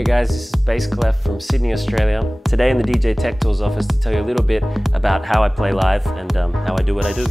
Hey guys, this is Bass Kleph from Sydney, Australia. Today in the DJ Tech Tools office to tell you a little bit about how I play live and um, how I do what I do.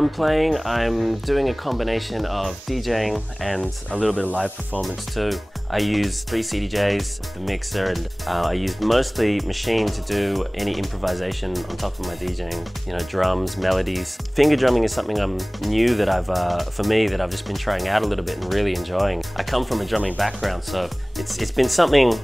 I'm playing, I'm doing a combination of DJing and a little bit of live performance too. I use three CDJs, the mixer, and uh, I use mostly Maschine to do any improvisation on top of my DJing. You know, drums, melodies. Finger drumming is something I'm new that I've, uh, for me, that I've just been trying out a little bit and really enjoying. I come from a drumming background, so it's, it's been something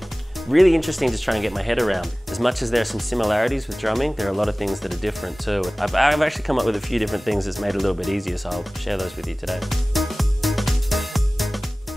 really interesting to try and get my head around. As much as there are some similarities with drumming, there are a lot of things that are different too. I've, I've actually come up with a few different things that's made it a little bit easier, so I'll share those with you today.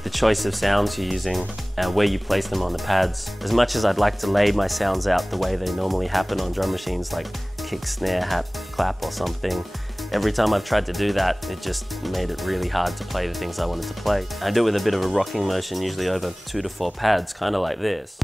The choice of sounds you're using and where you place them on the pads. As much as I'd like to lay my sounds out the way they normally happen on drum machines, like kick, snare, hat, clap or something, Every time I've tried to do that, it just made it really hard to play the things I wanted to play. I do it with a bit of a rocking motion, usually over two to four pads, kind of like this.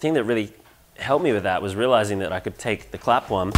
Thing that really helped me with that was realizing that I could take the clap one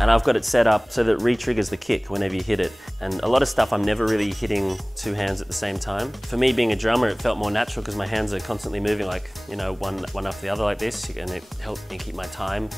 and I've got it set up so that it re-triggers the kick whenever you hit it. And a lot of stuff I'm never really hitting two hands at the same time. For me being a drummer, it felt more natural because my hands are constantly moving like, you know, one, one after the other like this and it helped me keep my time.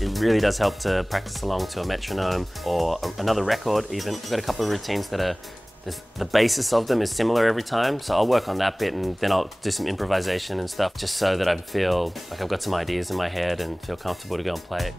It really does help to practice along to a metronome or another record even. I've got a couple of routines that are the basis of them is similar every time, so I'll work on that bit and then I'll do some improvisation and stuff just so that I feel like I've got some ideas in my head and feel comfortable to go and play it.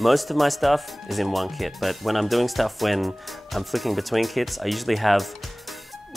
Most of my stuff is in one kit, but when I'm doing stuff when I'm flicking between kits, I usually have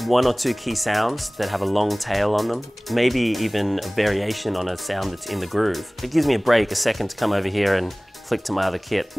one or two key sounds that have a long tail on them, maybe even a variation on a sound that's in the groove. It gives me a break, a second to come over here and flick to my other kit.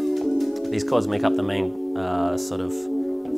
These chords make up the main uh, sort of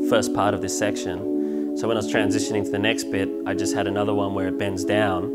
first part of this section. So when I was transitioning to the next bit, I just had another one where it bends down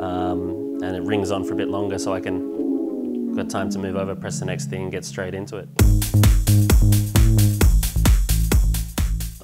um, and it rings on for a bit longer so I can, got time to move over, press the next thing and get straight into it.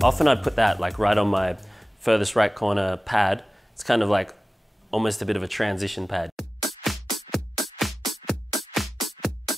Often I'd put that like right on my furthest right corner pad. It's kind of like almost a bit of a transition pad.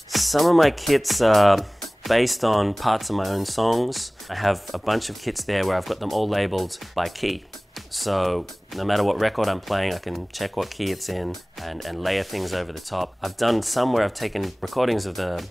Some of my kits are based on parts of my own songs. I have a bunch of kits there where I've got them all labeled by key. So no matter what record I'm playing, I can check what key it's in and, and layer things over the top. I've done some where I've taken recordings of the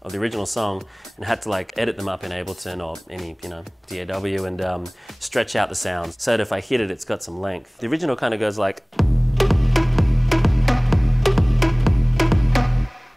of the original song and had to like edit them up in Ableton or any, you know, DAW and um, stretch out the sounds so that if I hit it, it's got some length. The original kind of goes like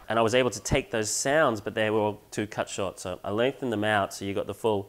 And I was able to take those sounds, but they were all too cut short. So I lengthened them out so you got the full,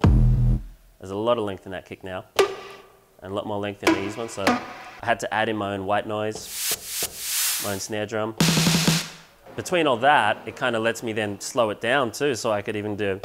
there's a lot of length in that kick now. And a lot more length in these ones. So I had to add in my own white noise, my own snare drum. Between all that, it kind of lets me then slow it down too, so I could even do.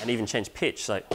And even change pitch, like.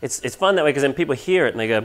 It's, it's fun that way because then people hear it and they go,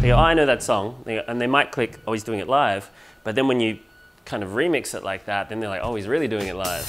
they go, oh, I know that song. And they might click, oh, he's doing it live. But then when you kind of remix it like that, then they're like, oh, he's really doing it live.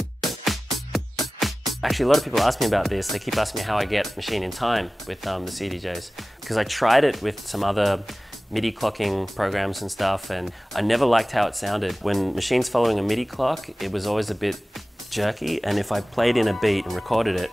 Actually, a lot of people ask me about this. They keep asking me how I get Maschine in time with um, the CDJs. Because I tried it with some other MIDI clocking programs and stuff, and I never liked how it sounded. When Maschine's following a MIDI clock, it was always a bit jerky, and if I played in a beat and recorded it,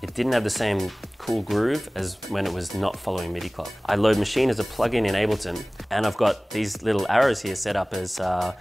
it didn't have the same cool groove as when it was not following MIDI clock. I load Maschine as a plugin in Ableton, and I've got these little arrows here set up as uh,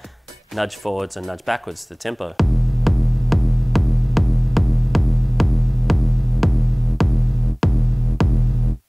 nudge forwards and nudge backwards, the tempo.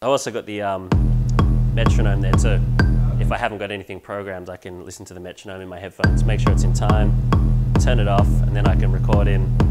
I also got the um, metronome there too. If I haven't got anything programmed, I can listen to the metronome in my headphones, make sure it's in time, turn it off, and then I can record in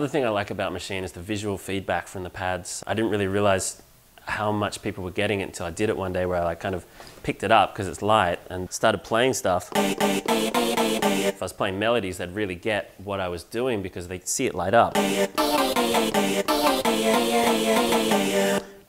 Another thing I like about Maschine is the visual feedback from the pads. I didn't really realize how much people were getting it until I did it one day where I like kind of picked it up because it's light and started playing stuff. if I was playing melodies, they'd really get what I was doing because they'd see it light up.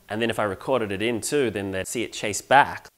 And then if I recorded it in too, then they'd see it chase back.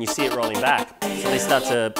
And you see it rolling back. So they start to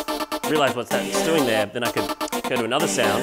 realize what that's doing there. Then I could go to another sound.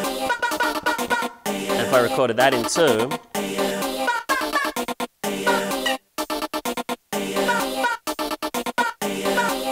And if I recorded that in too,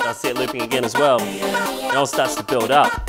I'll see it looping again as well. It all starts to build up.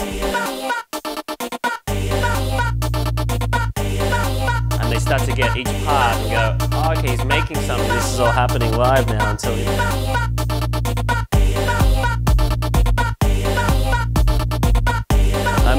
And they start to get each part and go, oh, okay, he's making something. This is all happening live now until you.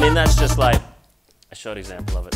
Mean, that's just like a short example of it.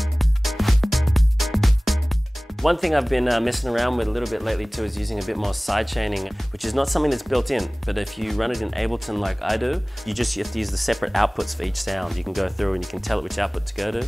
One thing I've been uh, messing around with a little bit lately too is using a bit more sidechaining, which is not something that's built in, but if you run it in Ableton like I do, you just you have to use the separate outputs for each sound. You can go through and you can tell it which output to go to.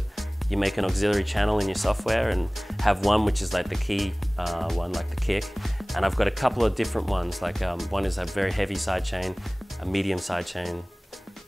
You make an auxiliary channel in your software and have one which is like the key uh, one, like the kick. And I've got a couple of different ones, like um, one is a very heavy sidechain, a medium sidechain,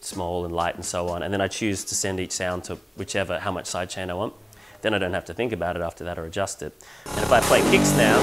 small and light and so on. And then I choose to send each sound to whichever, how much sidechain I want. Then I don't have to think about it after that or adjust it. And if I play kicks now,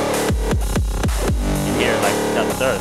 in here like down the third.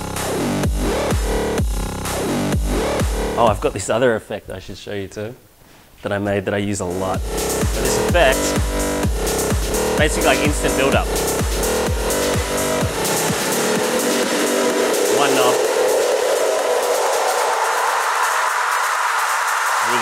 Oh, I've got this other effect I should show you too, that I made that I use a lot. So this effect, basically like instant build up.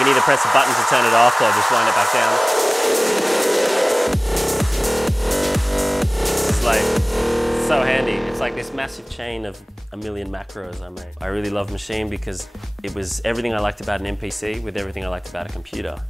Can either press a button to turn it off or just wind it back down. It's like so handy. It's like this massive chain of a million macros I made. I really love Maschine because it was everything I liked about an MPC with everything I liked about a computer.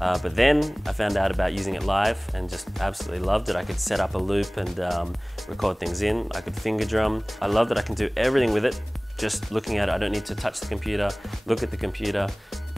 Uh, but then I found out about using it live and just absolutely loved it. I could set up a loop and um, record things in. I could finger drum. I love that I can do everything with it. Just looking at it, I don't need to touch the computer, look at the computer.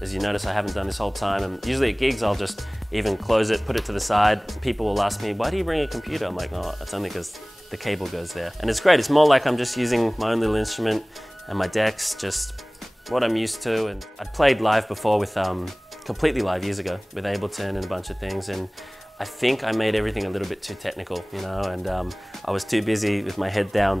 As you notice, I haven't done this whole time. And usually at gigs, I'll just even close it, put it to the side. People will ask me, why do you bring a computer? I'm like, oh, it's only because the cable goes there. And it's great. It's more like I'm just using my own little instrument and my decks, just what I'm used to. And I'd played live before with, um, completely live years ago with Ableton and a bunch of things. And I think I made everything a little bit too technical, you know, and um, I was too busy with my head down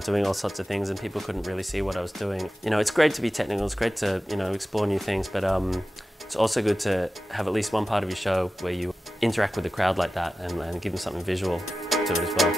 doing all sorts of things and people couldn't really see what I was doing. You know, it's great to be technical, it's great to, you know, explore new things, but um, it's also good to have at least one part of your show where you interact with the crowd like that and, and give them something visual to it as well.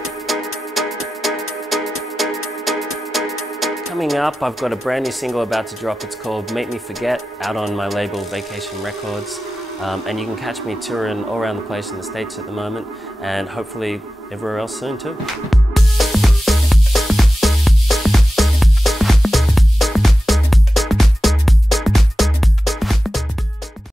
Coming up, I've got a brand new single about to drop. It's called Make Me Forget, out on my label Vacation Records. Um, and you can catch me touring all around the place in the States at the moment and hopefully everywhere else soon too.